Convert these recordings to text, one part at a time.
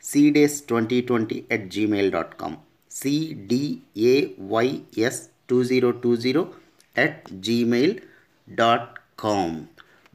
cdays2020 at gmail.com cdays2020 at gmail.com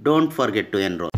don't forget to enroll.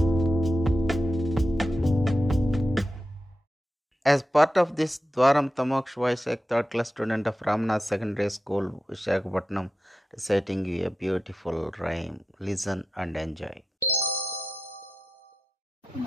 As part of this dwaram tamoksh voice ek third class student of Ramanath secondary school visakhapatnam reciting you a beautiful rhyme. Listen and enjoy.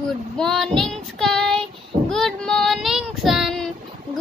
Good morning, sky.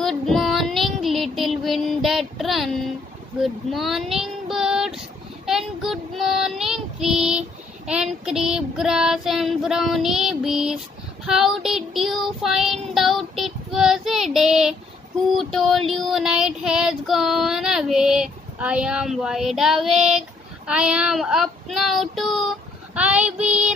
Good morning, little wind that run. Good morning, birds. And good morning, tree. And creep grass and brownie bees. How did you find out it was a day? Who told you night has gone away? I am wide awake. I am up now too. I be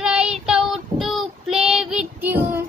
right out to play with you.